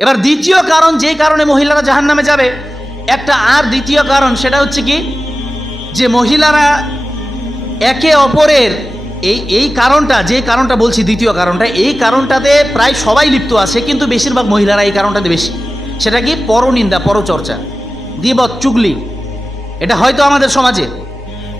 এবার দ্বিতীয় কারণ যেই কারণে মহিলারা জাহান নামে যাবে, একটা আর দ্বিতীয় কারণ সেটা হচ্ছে কি? যে মহিলারা একে অপরের এই এই কারণটা, যে কারণটা বলছি দ্বিতীয় কারণটা, এই কারণটাতে প্রায় সবাই লিপ্ত আছে, কিন্তু বেশিরভাগ মহিলারা এই কারণটাতে বেশি। সেটা কি? পরনিন্দা, পরচর্চা। দিবত চুগলি। এটা হয়তো আমাদের সমাজে।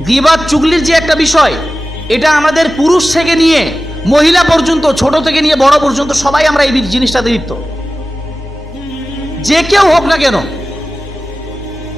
গিবত, চুগলির যে একটা বিষয়, এটা আমাদের পুরুষ থেকে নিয়ে মহিলা পর্যন্ত, ছোট থেকে নিয়ে বড় পর্যন্ত সবাই আমরা এই জিনিসটাতে লিপ্ত। যে কেউ হোক না কেন,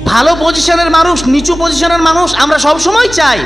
ভালো পজিশনের মানুষ, নিচু পজিশনের মানুষ, আমরা সবসময় চাই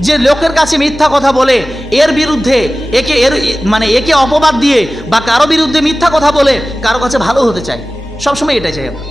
যে লোকের কাছে মিথ্যা কথা বলে, এর বিরুদ্ধে একে এর মানে একে অপবাদ দিয়ে বা কারও বিরুদ্ধে মিথ্যা কথা বলে কারও কাছে ভালো হতে চাই। সবসময় এটাই চাই আমরা।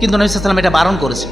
কিন্তু নবী সাল্লাম এটা বারণ করেছে।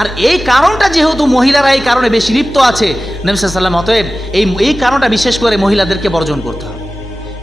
আর এই কারণটা যেহেতু মহিলারা এই কারণে বেশি লিপ্ত আছে, নবী সাল্লাম অতএব এই এই কারণটা বিশেষ করে মহিলাদেরকে বর্জন করতে হবে।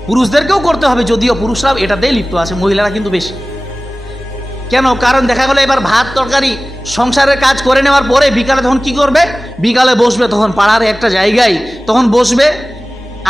পুরুষদেরকেও করতে হবে, যদিও পুরুষরাও এটাতেই লিপ্ত আছে, মহিলারা কিন্তু বেশি। কেন? কারণ দেখা গেলো এবার ভাত, তরকারি, সংসারের কাজ করে নেওয়ার পরে বিকালে তখন কি করবে? বিকালে বসবে তখন পাড়ার একটা জায়গায়। তখন বসবে,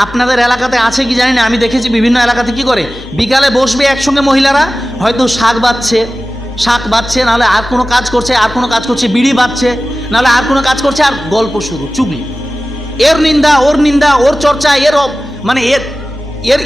আপনাদের এলাকাতে আছে কি জানি না, আমি দেখেছি বিভিন্ন এলাকাতে কি করে? বিকালে বসবে একসঙ্গে মহিলারা, হয়তো শাক বাচ্ছে শাক বাচ্ছে নাহলে আর কোনো কাজ করছে, আর কোনো কাজ করছে, বিড়ি বাচ্ছে নাহলে আর কোনো কাজ করছে, আর গল্প শুরু চুগলি। এর নিন্দা, ওর নিন্দা, ওর চর্চা, এর মানে এর এর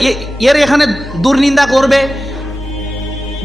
এর এখানে দুর্নিন্দা করবে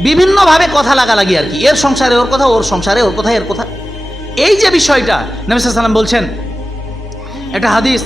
বিভিন্নভাবে কথা লাগালাগি আর কি। এর সংসারে ওর কথা, ওর সংসারে ওর কথা, এর কথা। এই যে বিষয়টা, নবী সাল্লাম বলছেন, একটা হাদিস,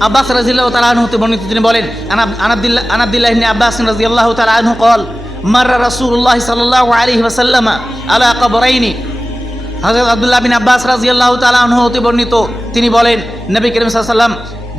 আব্বাস রাজিল্লাহ তালা আনহু হতে বর্ণিত, তিনি বলেন আনাব আনাবদুল্লাহ আনাবদুল্লাহ আব্বাস রাজিয়াল্লাহ তালা আনহু কল মার্রা রাসূলুল্লাহ সাল্লাল্লাহু আলাইহি ওয়াসাল্লাম আলা কবরাইনি। হযরত আবদুল্লাহ বিন আব্বাস রাদিয়াল্লাহু তাআলা আনহু হতে বর্ণিত, তিনি বলেন, নবী করিম ওয়াসাল্লাম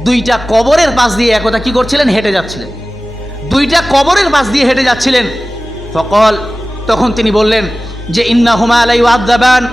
দুইটা কবরের পাশ দিয়ে একদা কি করছিলেন? হেঁটে যাচ্ছিলেন। দুইটা কবরের পাশ দিয়ে হেঁটে যাচ্ছিলেন। ফকল, তখন তিনি বললেন যে, ইন্না হুমা আলাই আদাবান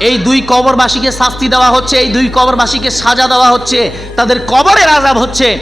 এই দুই কবরবাসীকে শাস্তি দেওয়া হচ্ছে, এই দুই কবরবাসীকে সাজা দেওয়া হচ্ছে, তাদের কবরের আজাব হচ্ছে।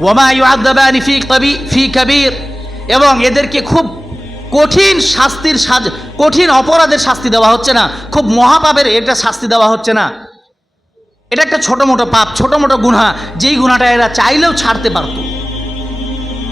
ওমা ইউ আদাবান ফি কবি, ফি কবির। এবং এদেরকে খুব কঠিন শাস্তির সাজ, কঠিন অপরাধের শাস্তি দেওয়া হচ্ছে না, খুব মহাপাপের এটা শাস্তি দেওয়া হচ্ছে না। এটা একটা ছোটো মোটো পাপ ছোটো মোটো গুণা যেই গুণাটা এরা চাইলেও ছাড়তে পারতো।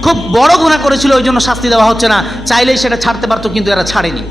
খুব বড় গুণা করেছিল ওই জন্য শাস্তি দেওয়া হচ্ছে না। চাইলেই সেটা ছাড়তে পারতো, কিন্তু এরা ছাড়েনি।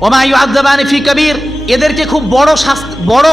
ওমায়ু আদাবানি ফি কবির, এদেরকে খুব বড় শাস্তি, বড়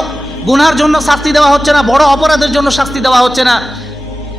গুনার জন্য শাস্তি দেওয়া হচ্ছে না, বড় অপরাধের জন্য শাস্তি দেওয়া হচ্ছে না।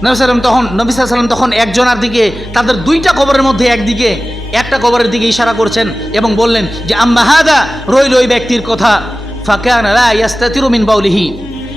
নবী সাল্লাম তখন, নবী সাল্লাম তখন একজনের দিকে, তাদের দুইটা কবরের মধ্যে একদিকে, একটা কবরের দিকে ইশারা করছেন এবং বললেন যে আম্মাহাদা রইল ওই ব্যক্তির কথা। ফাকান লা ইয়াস্তাতিরু মিন বাউলিহি।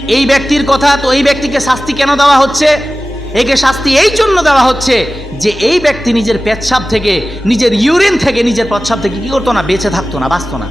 এই ব্যক্তির কথা, তো এই ব্যক্তিকে শাস্তি কেন দেওয়া হচ্ছে? একে শাস্তি এই জন্য দেওয়া হচ্ছে যে এই ব্যক্তি নিজের পেচ্ছাপ থেকে, নিজের ইউরিন থেকে, নিজের প্রচ্ছাপ থেকে কী করতো না, বেঁচে থাকতো না, বাঁচতো না।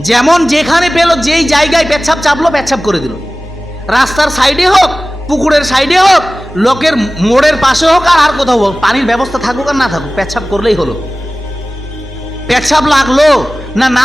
যেমন যেখানে পেল, যেই জায়গায় পেচ্ছাপ চাপলো, পেচ্ছাপ করে দিল। রাস্তার সাইডে হোক, পুকুরের সাইডে হোক, লোকের মোড়ের পাশে হোক, আর আর কোথাও হোক, পানির ব্যবস্থা থাকুক আর না থাকুক, পেচ্ছাপ করলেই হলো। পেচ্ছাপ লাগল না না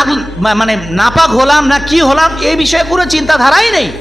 মানে নাপাক হলাম না কি হলাম, এই বিষয়ে কোনো চিন্তাধারাই নেই।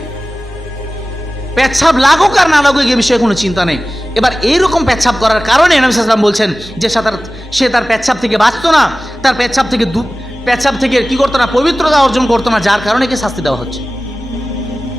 পেচ্ছাপ লাগুক আর না লাগুক এ বিষয়ে কোনো চিন্তা নেই। এবার এইরকম পেচ্ছাপ করার কারণে নবী সাল্লাম বলছেন যে তার সে তার পেচ্ছাপ থেকে বাঁচতো না, তার পেচ্ছাপ থেকে দু পেচ্ছাপ থেকে কি করতো না, পবিত্রতা অর্জন করতো না, যার কারণে একে শাস্তি দেওয়া হচ্ছে।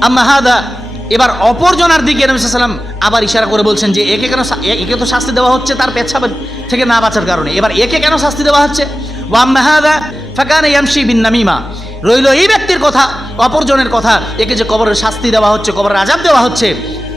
আম্মা এবার অপরজনার দিকে নবী সাল্লাম আবার ইশারা করে বলছেন যে একে কেন একে তো শাস্তি দেওয়া হচ্ছে তার পেচ্ছাপের থেকে না বাঁচার কারণে। এবার একে কেন শাস্তি দেওয়া হচ্ছে? ওয়াম্মা হাদা, ফাকানে ইয়ামশি বিন নামিমা। রইল এই ব্যক্তির কথা, অপরজনের কথা। একে যে কবরের শাস্তি দেওয়া হচ্ছে, কবরের আজাব দেওয়া হচ্ছে,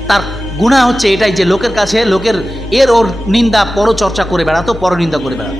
তার গুণা হচ্ছে এটাই যে লোকের কাছে, লোকের এর ওর নিন্দা, পরচর্চা করে বেড়াতো, পরনিন্দা করে বেড়াতো।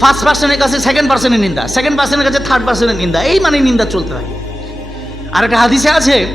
ফার্স্ট পার্সনের কাছে সেকেন্ড পার্সনের নিন্দা সেকেন্ড পার্সনের কাছে থার্ড পার্সনের নিন্দা, এই মানে নিন্দা চলতে থাকে। আর একটা হাদিসে আছে,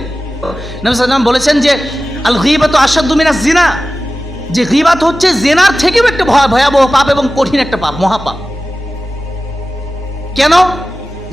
নবী সাল্লাম বলেছেন যে আল গিবাত আসাদ্দু মিনাস জিনা যে গিবাত হচ্ছে জেনার থেকেও একটা ভয়- ভয়াবহ পাপ এবং কঠিন একটা পাপ, মহাপাপ। কেন?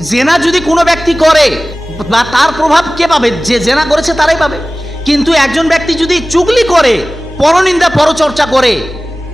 জেনা যদি কোনো ব্যক্তি করে, বা তার প্রভাব কে পাবে? যে জেনা করেছে তারাই পাবে। কিন্তু একজন ব্যক্তি যদি চুগলি করে, পরনিন্দা, পরচর্চা করে,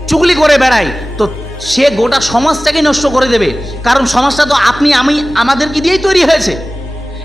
চুগলি করে বেড়ায়, তো সে গোটা সমাজটাকে নষ্ট করে দেবে। কারণ সমাজটা তো আপনি, আমি, আমাদেরকে দিয়েই তৈরি হয়েছে।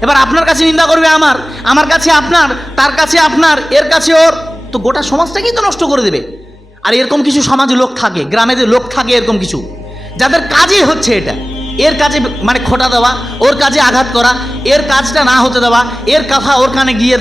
এবার আপনার কাছে নিন্দা করবে আমার আমার কাছে আপনার, তার কাছে আপনার, এর কাছে ওর, তো গোটা সমাজটাকেই তো নষ্ট করে দেবে। আর এরকম কিছু সমাজ লোক থাকে, গ্রামেদের লোক থাকে এরকম কিছু। যাদের কাজই হচ্ছে এটা। এর কাজে মানে খোটা দেওয়া, ওর কাজে আঘাত করা, এর কাজটা না হতে দেওয়া, এর কথা ওর কানে গিয়ে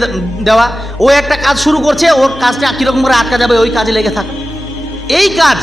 দেওয়া, ও একটা কাজ শুরু করছে, ওর কাজটা কীরকম করে আটকা যাবে, ওই কাজে লেগে থাক। এই কাজ,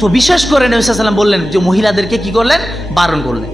তো বিশেষ করে নবী সাল্লাম বললেন যে মহিলাদেরকে কি করলেন? বারণ করলেন?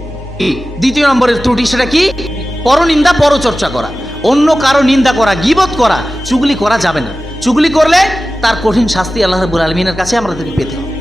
দ্বিতীয় নম্বরের ত্রুটি সেটা কি? পরনিন্দা, পরচর্চা করা। অন্য কারও নিন্দা করা, গিবত করা, চুগলি করা যাবে না। চুগলি করলে তার কঠিন শাস্তি আল্লাহ রাব্বুল আলমিনের কাছে আমাদেরকে পেতে হবে।